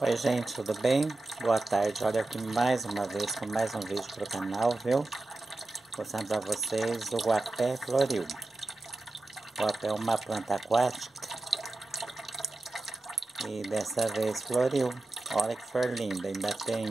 Oi gente, tudo bem? Boa tarde, olha aqui mais uma vez com mais um vídeo para o canal, viu? Mostrando para vocês o guapé floril. O guapé é uma planta aquática e dessa vez floriu. Olha que flor linda, ainda tem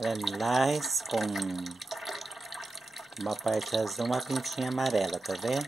lilás com uma parte azul, uma pintinha amarela, tá vendo?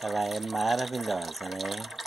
Ela é maravilhosa, ela é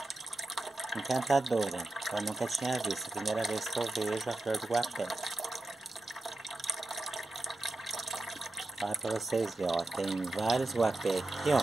encantadora. Eu nunca tinha visto, a primeira vez que eu vejo a flor do guapé. Olha pra vocês verem, ó, tem vários guapé aqui, ó.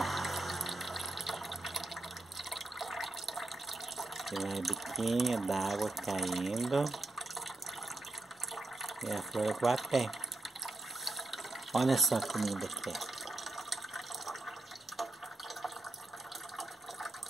Tem uma biquinho d'água caindo. E a flor do guapé. Olha só que linda que é.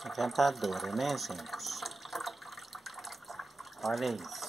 Encantadora, né, gente? Olha isso.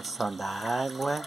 O som da água.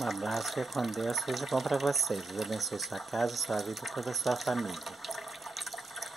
Um abraço, fique com Deus, seja bom para vocês. Deus abençoe sua casa, sua vida e toda a sua família.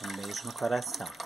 Um beijo no coração.